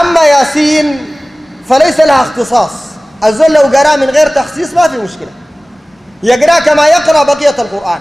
أما ياسين فليس لها اختصاص. الزول لو قرأ من غير تخصيص ما في مشكلة. يقرأ كما يقرأ بقية القرآن.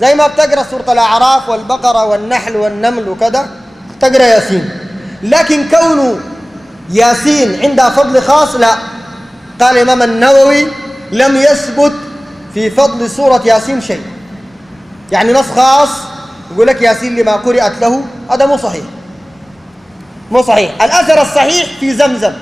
زي ما بتقرأ سورة الأعراف والبقرة والنحل والنمل وكذا تقرأ ياسين. لكن كونه ياسين عندها فضل خاص لا. قال الإمام النووي لم يثبت في فضل سورة ياسين شيء. يعني نص خاص يقول لك ياسين لما قرأت له هذا مو صحيح. مو صحيح. الأثر الصحيح في زمزم.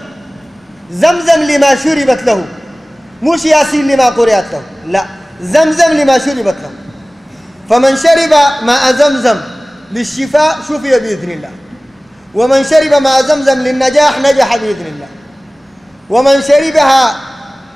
زمزم لما شربت له. مش ياسين لما قرأت له. لا. زمزم لما شربت له. فمن شرب ماء زمزم للشفاء شفي بإذن الله. ومن شرب ماء زمزم للنجاح نجح بإذن الله. ومن شربها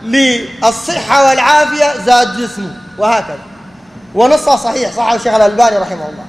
للصحة والعافية زاد جسمه. وهكذا. ونصها صحيح. صح الشيخ الألباني رحمه الله.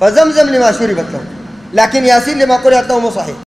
فزمزم لما شربت له. لكن ياسين لما له مو صحيح.